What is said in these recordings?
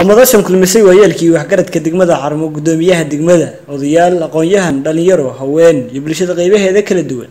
qamadasan kulmisay waayeelkii waxgaradka degmada carmo gudoomiyaha degmada odayaal aqoon-yahan dhalinyaro haween iyo bulshada qeybaheeda kala duwan.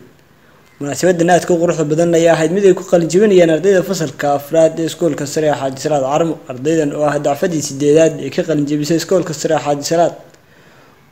Munaasabadan aadka u quruxda badan ayaa ahayd mid ay ku qalinjibinayaan ardayda fasalka afraad ee iskoolka sare xaaji salaad carmo ardaydan oo ah dacfadii sideedaad ee ka qalinjibisay iskoolka sare xaaji salaad.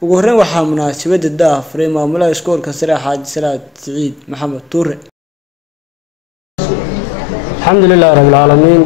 Ugu horreyn waxaa munaasabada daafuray maamulaha iskoolka sare xaaji salaad siciid maxamed tuure. Alxamdu lilahi rabbilcaalamiin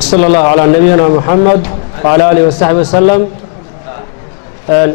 sala allahu calaa nabiyina muxamed wacala aalihi wasaxbi wasalam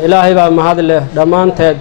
ilaahay baa mahad leh dhammaanteed.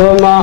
Uma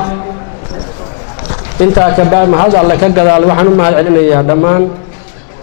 intaa kaba mahad alle ka gadaal waxaan u mahad celinayaa dhammaan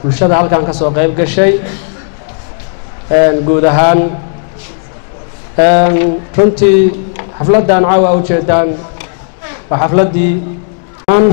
bulshada halkan ka soo qayb gashay. Guud ahaan runtii xafladdan caawa ujeeddaan waa xafladdii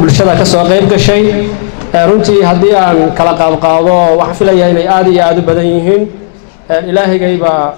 bulshada ka soo qayb gashay runtii haddii aan kala qaadqaado waxaan filayaa inay aada iyo aada u badan yihiin ilaahigay baa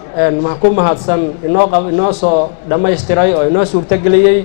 ku mahadsan inoo soo dhammaystiray oo inoo suurtogeliyey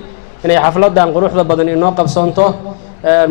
inay xafladan quruxda badan inoo qabsoonto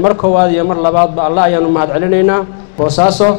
mar koowaad iyo mar labaadba allah ayaan u mahad celinaynaa boosaaso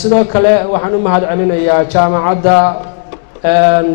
sidoo kale waxaan u mahad celinayaa jaamacadda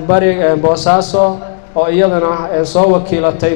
bari boosaaso oo iyadana soo wakiilatay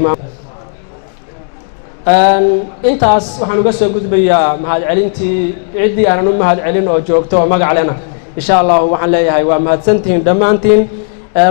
intaas waxaan uga soo gudbayaa mahadcelintii ciddii aanan u mahad celin oo joogto oo magac lena insha allahu waxaan leeyahay waa mahadsantihiin dhammaantiin.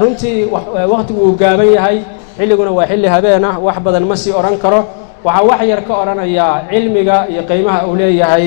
Runtii waqtigu uu gaaban yahay. Xilliguna waa xilli habeen ah wax badan ma sii odhan karo. Waxaa wax yar ka odhanayaa cilmiga iyo qiimaha uu leeyahay.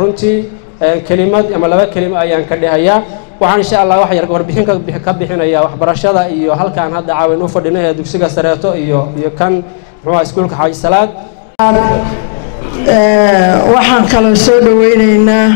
Runtii kelimad ama laba kelimo ayaan ka dhehayaa waxaan insha allah wax yar warbixin ka bixinayaa waxbarashada iyo halkaan hadda caawin u fadhino ee dugsiga sareeto iyo iyo kan muxuuha iskuulka salaad. Waxaan kaloo soo dhaweyneynaa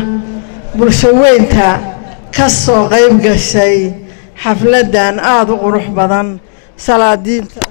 bulsho weynta ka soo qayb gashay xafladdan aada u qurux badan. Salaadiinta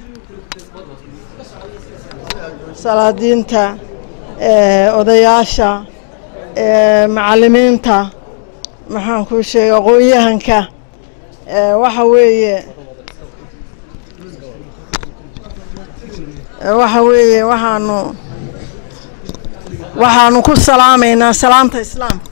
salaadiinta odayaasha macallimiinta maxaan kuu sheegay aqoon-yahanka waxa weeye waxa weeye waxaanu waxaanu ku salaamaynaa salaamta islaamka.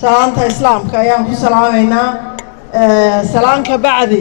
Salaamta islaamka ayaan ku salaamaynaa eh, salaan ka bacdi.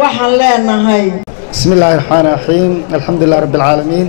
Waxaan leenahay bismi illaahi raxmaan raxiim alxamdu lilah rabbi alcaalamiin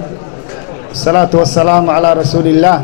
wasalaatu wasalaamu calaa rasuuli illaah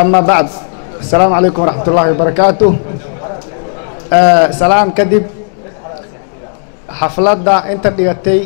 ama bacd asalaamu calaykum waraxmat ullaahi wabarakaatu eh, salaan kadib xafladda inta dhigatay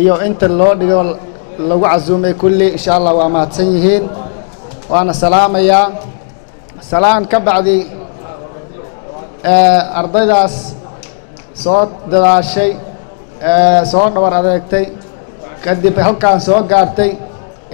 iyo inta loo dhigo lagu casuumay kulli insha allah waa mahadsan yihiin. Waana salaamayaa salaan ka bacdi ardaydaas soo dadaashay soo dhabar adeegtay kadib halkaan soo gaartay.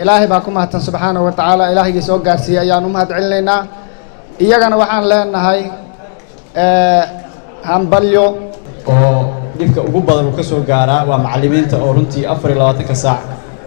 Ilaahay baa ku mahadsan subxaanahu wa tacaala. Ilaahigii soo gaarsiiyey ayaan u mahad celinaynaa. Iyagana waxaan leenahay hambalyo. Oo dhibka ugu badan uu ka soo gaaraa waa macallimiinta oo runtii afar iyo labaatanka saac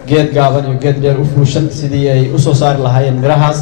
geed gaaban iyo geed dheer u fuushan sidii ay u soo saari lahaayeen mirahaas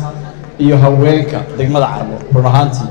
iyo haweenka degmada carmo run ahaantii.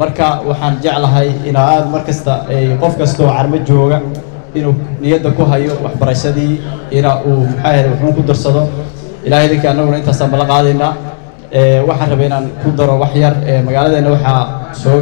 Marka waxaan jeclahay inaa aad mar kasta ay qof kastaoo carmo jooga inuu niyadda ku hayo waxbarashadii ina uu maxaa yahay wuxuun ku darsado. Ilaahay idinka annaguna intaasaan bala qaadaynaa waxaan rabay inaan ku daro wax yar magaaladeenna waxaa soo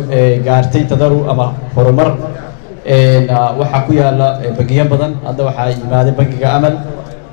gaartay tadaru ama horumar waxaa ku yaalla bangiyo badan. Hadda waxaa yimaaday bangiga amal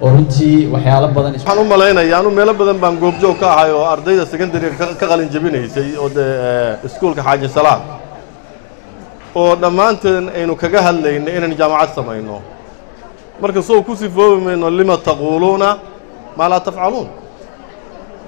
oo runtii waxyaalo badan waxaan u malaynayaa anu meelo badan baan goobjoog ka ahay oo ardayda secondary ka qalin oo dee iskuulka xaaji salaad oo dhammaanteen aynu kaga hadlaynay inaynu jaamacad samayno. Marka soo ku sifoobi mayno lima taquuluuna maa laa tafcaluun.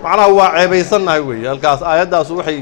Macnaha waa ceebaysannahay weeye halkaas aayaddaas waxay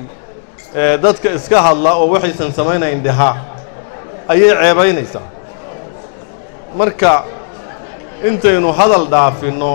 dadka iska hadla oo waxaysan samaynayn dhahaa ayay ceebaynaysaa. Marka intaynu hadal dhaafinno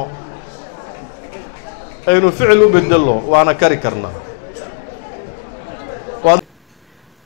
aynu ficil u bedello waana kari karnaa.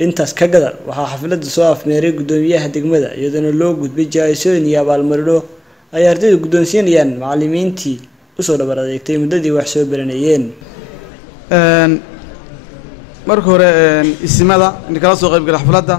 Intaas ka gadal waxaa xafladda soo afmeeray guddoomiyaha degmada iyadoona loo gudbay jaa-isooyin iyo abaalmarino ay ardayda guddoonsiinayaan macallimiintii u soo dhabar adeegtay muddadii wax soo baranayeen. Marka hore isimada in kala soo qayb gala xafladda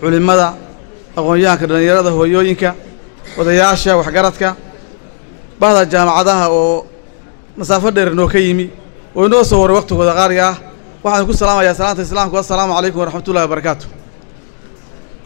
culimada aqoon-yahanka dhallinyarada hooyooyinka odayaasha waxgaradka bahda jaamacadaha oo masaafo dheer inoo ka yimi oo inoo soo waray waqtigooda qaaliga ah. Waxaan ku salaamayaa salaanta islaamku. Assalaamu calaykum waraxmatullahi wabarakaatu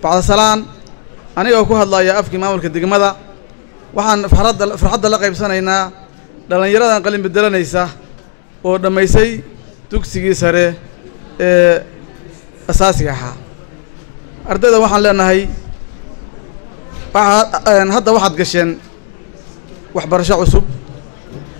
bacda salaan anigoo ku hadlaya afkii maamulka degmada waxaan farxadda farxadda la qaybsanaynaa dhallinyaradan qalin bedelanaysa oo dhammaysay dugsigii sare ee asaasiga ahaa ardayda waxaan leenahay hadda waxaad gasheen waxbarasho cusub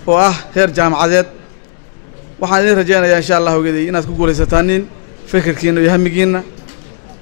oo ah heer jaamacadeed. Waxaan idin rajaynayaa insha allah ogeday inaad ku guulaysataanin fikirkiina iyo hamigiinna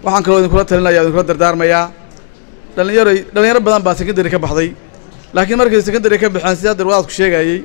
waxaan kaloo idinkula talinaya o idinkula dardaarmayaa. Dhallinyaro dhallinyaro badan baa secondary ka baxday. Laakiin markay secondary ka baxeen sida hadda wadaadku sheegayey.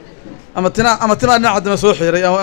Ama tina ama tinaa dhinaca dambe soo xiiray ama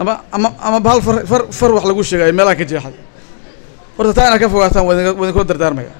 ama ama ama bahal far far far wax lagu sheegayo meelaha ka jeexay horta taa inaad ka fogaataan waa dardaarmaya